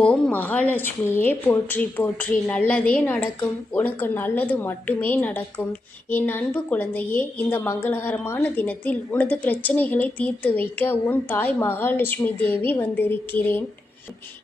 ஓம் மகாலட்சுமியே போற்றி போற்றி. நல்லதே நடக்கும். உனக்கு நல்லது மட்டுமே நடக்கும். என் அன்பு குழந்தையே இந்த மங்களகரமான தினத்தில் உனது பிரச்சனைகளை தீர்த்து வைக்க உன் தாய் மகாலட்சுமி தேவி வந்திருக்கிறேன்.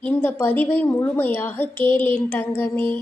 இந்த பதிவை முழுமையாக கேளேன் தங்கமே.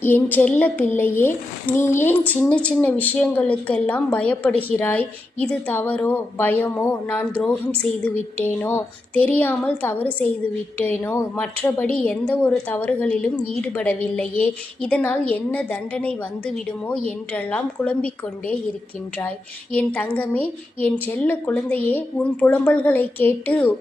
என் செல்ல பிள்ளையே நீ ஏன் சின்ன சின்ன விஷயங்களுக்கெல்லாம் பயப்படுகிறாய்? இது தவறோ பயமோ? நான் துரோகம் செய்து விட்டேனோ? தெரியாமல் தவறு செய்து விட்டேனோ? மற்றபடி எந்த ஒரு தவறுகளிலும் ஈடுபடவில்லையே. இதனால் என்ன தண்டனை வந்துவிடுமோ என்றெல்லாம் குழம்பிக் கொண்டே இருக்கின்றாய். என் தங்கமே என் செல்ல குழந்தையே உன் புலம்பல்களை கேட்டு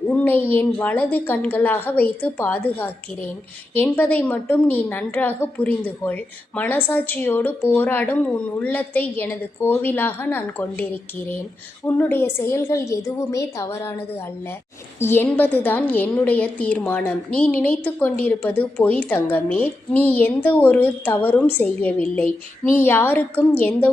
உன்னை என் வலது கண்களாக வைத்து பாதுகாக்கிறேன். என்பதை மட்டும் நீ நன்றாக புரிந்து கொள் மனசாட்சியோடு போராடும் உன் உள்ளத்தை எனது கோவிலாக நான் கொண்டிருக்கிறேன். உன்னுடைய செயல்கள் எதுவுமே தவறானது அல்ல. என்பதுதான் என்னுடைய தீர்மானம். நீ நினைத்து கொண்டிருப்பது பொய் தங்கமே. நீ எந்த ஒரு தவறும் செய்யவில்லை. நீ யாருக்கும் எந்த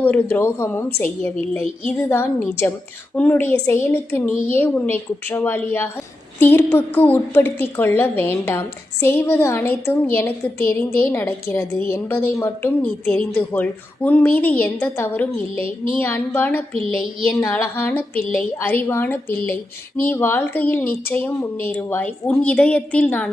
ஒரு துரோகமும் செய்யவில்லை. இதுதான் நிஜம். உன்னுடைய செயலுக்கு நீயே உன்னை குற்றவாளியாக தீர்ப்புக்கு உட்படுத்தி கொள்ள வேண்டாம். செய்வது அனைத்தும் எனக்கு தெரிந்தே நடக்கிறது. என்பதை மட்டும் நீ தெரிந்து கொள். உன் மீது எந்த தவறும் இல்லை. நீ அன்பான பிள்ளை என் அழகான பிள்ளை அறிவான பிள்ளை. நீ வாழ்க்கையில் நிச்சயம் முன்னேறுவாய். உன் இதயத்தில் நான்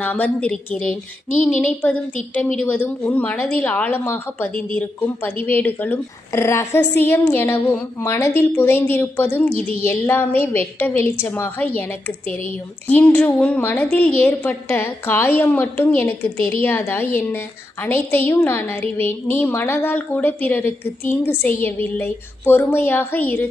அமர்ந்திருக்கிறேன். நீ நினைப்பதும் திட்டமிடுவதும் உன் மனதில் ஆழமாக பதிந்திருக்கும் பதிவேடுகளும் ரகசியம் எனவும் மனதில் புதைந்திருப்பதும் இது எல்லாமே வெட்ட வெளிச்சமாக எனக்கு தெரியும். இன்று உன் மனதில் ஏற்பட்ட காயம் மட்டும் எனக்கு தெரியாதா என்ன? அனைத்தையும் நான் அறிவேன். நீ மனதால் கூட பிறருக்கு தீங்கு செய்யவில்லை. பொறுமையாக இரு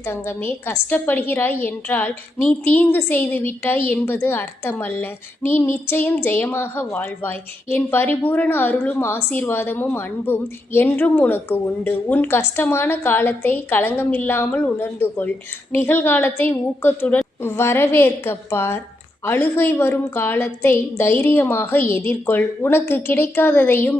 தங்கமே. கஷ்டப்படுகிறாய் என்றால் நீ தீங்கு செய்து விட்டாய் என்பது அர்த்தமல்ல. நீ நிச்சயம் ஜெயமாக வாழ்வாய். என் பரிபூரண அருளும் ஆசீர்வாதமும் அன்பும் என்றும் உனக்கு உண்டு. உன் கஷ்டமான காலத்தை களங்கமில்லாமல் உணர்ந்து கொள் நிகழ்காலத்தை ஊக்கத்துடன் வரவேற்கப்பார் அழுகை வரும் காலத்தை தைரியமாக எதிர்கொள். உனக்கு கிடைக்காததையும்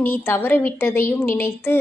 நீ தவறவிட்டதையும் நினைத்து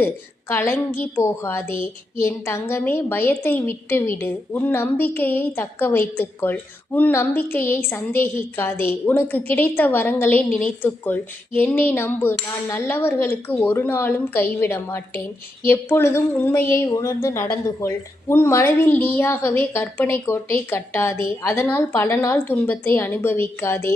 கலங்கி போகாதே. என் தங்கமே பயத்தை விட்டுவிடு. உன் நம்பிக்கையை தக்க வைத்துக்கொள். உன் நம்பிக்கையை சந்தேகிக்காதே. உனக்கு கிடைத்த வரங்களை நினைத்துக்கொள். என்னை நம்பு. நான் நல்லவர்களுக்கு ஒரு நாளும் கைவிட மாட்டேன். எப்பொழுதும் உண்மையை உணர்ந்து நடந்து கொள். உன் மனதில் நீயாகவே கற்பனை கோட்டை கட்டாதே. அதனால் பல நாள் துன்பத்தை அனுபவிக்காதே.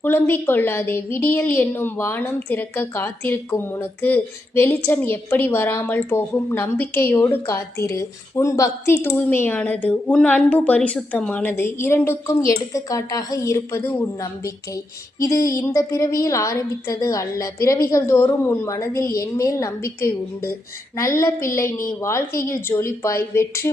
குழம்பிக் கொள்ளாதே. விடியல் என்னும் வானம் திறக்க காத்திருக்கும் உனக்கு. வெளிச்சம் எப்படி வராமல் போகும் நம்பிக்கையோடு காத்திரு. உன் பக்தி தூய்மையானது உன் அன்பு பரிசுத்தமானது இரண்டுக்கும் எடுத்துக்காட்டாக இருப்பது உன் நம்பிக்கை. இது இந்த பிறவியில் ஆரம்பித்தது அல்ல. பிறவிகள் தோறும் உன் மனதில் என்மேல் நம்பிக்கை உண்டு. நல்ல பிள்ளை நீ வாழ்க்கையில் ஜொலிப்பாய். வெற்றி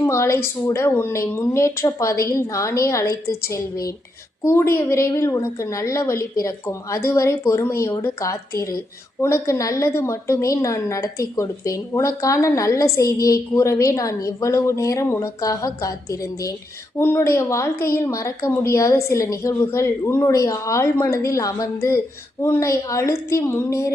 மாலை சூட உன்னை முன்னேற்ற பாதையில் நானே அழைத்துச் செல்வேன். கூடிய விரைவில் உனக்கு நல்ல வழி பிறக்கும். அதுவரை பொறுமையோடு காத்திரு. உனக்கு நல்லது மட்டுமே நான் நடத்தி கொடுப்பேன். உனக்கான நல்ல செய்தியை கூறவே நான் இவ்வளவு நேரம் உனக்காக காத்திருந்தேன். உன்னுடைய வாழ்க்கையில் மறக்க முடியாத சில நிகழ்வுகள் உன்னுடைய ஆழ்மனதில் அமர்ந்து உன்னை அழுத்தி முன்னேற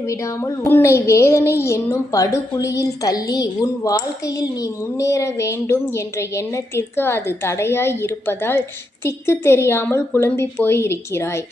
விடாமல் உன்னை வேதனை என்னும் படுகுழியில் தள்ளி உன் வாழ்க்கையில் நீ முன்னேற வேண்டும் என்ற எண்ணத்திற்கு அது தடையாய் இருப்பதால் திக்கு தெரியாமல் குழம்பி போயிருக்கிறாய்.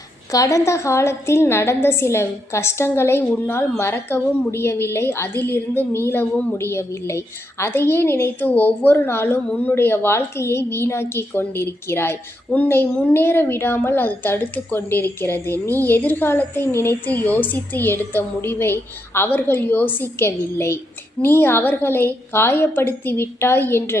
கடந்த காலத்தில் நடந்த சில கஷ்டங்களை உன்னால் மறக்கவும் முடியவில்லை அதிலிருந்து மீளவும் முடியவில்லை. அதையே நினைத்து ஒவ்வொரு நாளும் உன்னுடைய வாழ்க்கையை வீணாக்கி கொண்டிருக்கிறாய். உன்னை முன்னேற விடாமல் அது தடுத்து கொண்டிருக்கிறது. நீ எதிர்காலத்தை நினைத்து யோசித்து எடுத்த முடிவை அவர்கள் யோசிக்கவில்லை. நீ அவர்களை காயப்படுத்தி விட்டாய் என்ற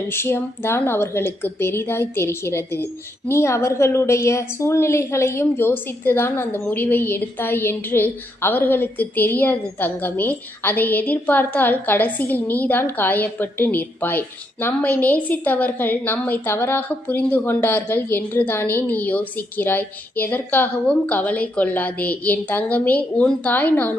விஷயம்தான் அவர்களுக்கு பெரிதாய் தெரிகிறது. நீ அவர்களுடைய சூழ்நிலைகளையும் யோசித்து தான் அந்த முடிவை எடுத்தாய் என்று அவர்களுக்கு தெரியாது தங்கமே. அதை எதிர்பார்த்தால் கடைசியில் நீதான் காயப்பட்டு நிற்பாய். நம்மை நேசித்தவர்கள் நம்மை தவறாக புரிந்து கொண்டார்கள் என்றுதானே நீ யோசிக்கிறாய். எதற்காகவும் கவலை கொள்ளாதே. என் தங்கமே உன் தாய் நான்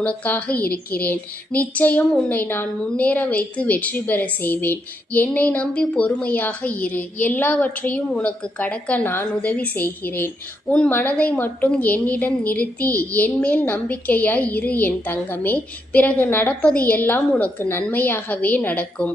உனக்காக இருக்கிறேன். நிச்சயம் உன்னை நான் முன்னேற வைத்து வெற்றி பெற செய்வேன். என்னை நம்பி பொறுமையாக இரு. எல்லாவற்றையும் உனக்கு கடக்க நான் உதவி செய்கிறேன். உன் மனதை மட்டும் என் என்னிடம் நிறுத்தி என்மேல் நம்பிக்கையாய் இரு என் தங்கமே பிறகு நடப்பது எல்லாம் உனக்கு நன்மையாகவே நடக்கும்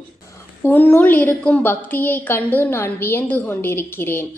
உன்னுள் இருக்கும் பக்தியைக் கண்டு நான் வியந்து கொண்டிருக்கிறேன்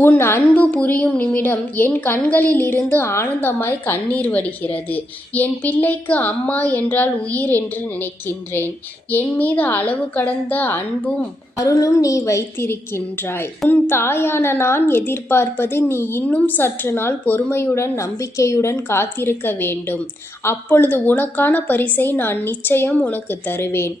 உன் அன்பு புரியும் நிமிடம் என் கண்களில் இருந்து ஆனந்தமாய் கண்ணீர் வடிகிறது. என் பிள்ளைக்கு அம்மா என்றால் உயிர் என்று நினைக்கின்றேன். என் மீது அளவு கடந்த அன்பும் அருளும் நீ வைத்திருக்கின்றாய். உன் தாயான நான் எதிர்பார்ப்பது நீ இன்னும் சற்று நாள் பொறுமையுடன் நம்பிக்கையுடன் காத்திருக்க வேண்டும். அப்பொழுது உனக்கான பரிசை நான் நிச்சயம் உனக்கு தருவேன்.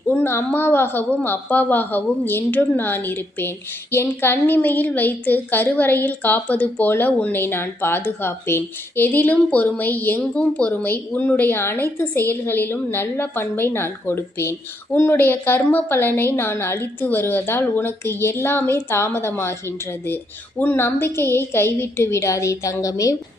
உன் அம்மாவாகவும் அப்பாவாகவும் என்றும் நான் இருப்பேன். என் கண்ணிமையில் வைத்து கருவறையில் காப்பது போல உன்னை நான் பாதுகாப்பேன். எதிலும் பொறுமை எங்கும் பொறுமை உன்னுடைய அனைத்து செயல்களிலும் நல்ல பண்பை நான் கொடுப்பேன். உன்னுடைய கர்ம பலனை நான் அளித்து வருவதால் உனக்கு எல்லாமே தாமதமாகின்றது. உன் நம்பிக்கையை கைவிட்டு விடாதே தங்கமே.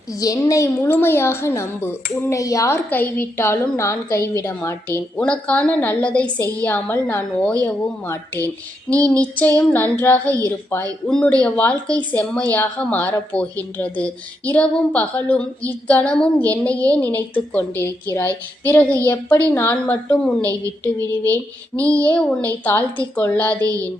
என்னை முழுமையாக நம்பு. உன்னை யார் கைவிட்டாலும் நான் கைவிட மாட்டேன். உனக்கான நல்லதை செய்யாமல் நான் ஓயவும் மாட்டேன். நீ நிச்சயம் நன்றாக இருப்பாய். உன்னுடைய வாழ்க்கை செம்மையாக மாறப்போகின்றது. இரவும் பகலும் இக்கணமும் என்னையே நினைத்து கொண்டிருக்கிறாய். பிறகு எப்படி நான் மட்டும் உன்னை விட்டு விடுவேன்? நீயே உன்னை தாழ்த்திக் கொள்ளாதே என்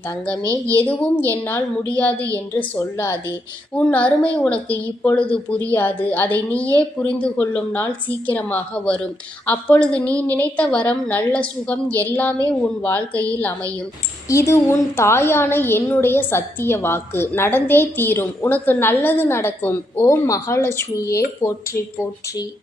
தங்கமே. எதுவும் என்னால் முடியாது என்று சொல்லாதே. உன் அருமை உனக்கு இப்பொழுது புரியாது. அதை நீயே புரிந்து கொள்ளும் நாள் சீக்கிரமாக வரும். அப்பொழுது நீ நினைத்த வரம் நல்ல சுகம் எல்லாமே உன் வாழ்க்கையில் அமையும். இது உன் தாயான என்னுடைய சத்திய வாக்கு. நடந்தே தீரும். உனக்கு நல்லது நடக்கும். ஓம் மகாலட்சுமியே போற்றி போற்றி